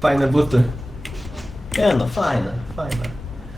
Fajne buty. Nie no, fajne, fajne.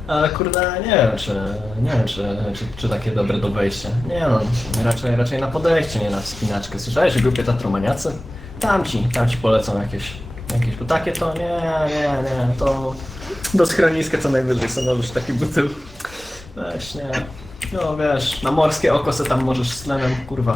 Ale kurde, nie wiem, czy, nie wiem, czy, czy, czy takie dobre do wejścia. Nie no, raczej, raczej na podejście, nie na wspinaczkę. Słyszałeś o grupie Tatromaniacy? Tamci, tamci polecą jakieś, jakieś, bo takie to nie, nie, nie, to do schroniska co najwyżej są możesz takie buty. Weź, nie. No wiesz, na morskie oko se tam możesz z tlenem, kurwa.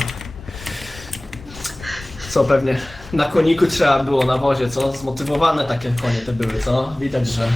Co pewnie na koniku trzeba było na wozie, co? Zmotywowane takie konie te były, co? Widać, że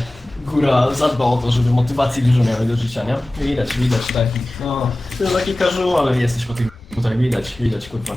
góra zadba o to, żeby motywacji dużo miały do życia, nie? Widać, widać taki. No, ty taki casual, ale jesteś po tych tutaj widać, widać, kurwa.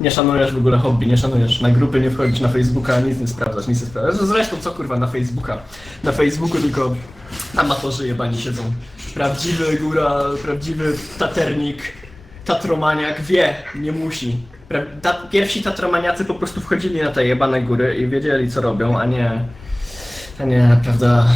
Nie szanujesz w ogóle hobby, nie szanujesz, na grupy nie wchodzisz, na Facebooka nic nie sprawdzasz, nic nie sprawdzasz. Zresztą co kurwa na Facebooka? Na Facebooku tylko amatorzy jebani siedzą. Prawdziwy góra, prawdziwy taternik, tatromaniak wie, nie musi. Ta, pierwsi tatromaniacy po prostu wchodzili na te jebane góry i wiedzieli co robią, a nie... A nie, prawda...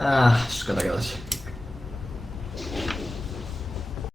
Ach, szkoda gadać.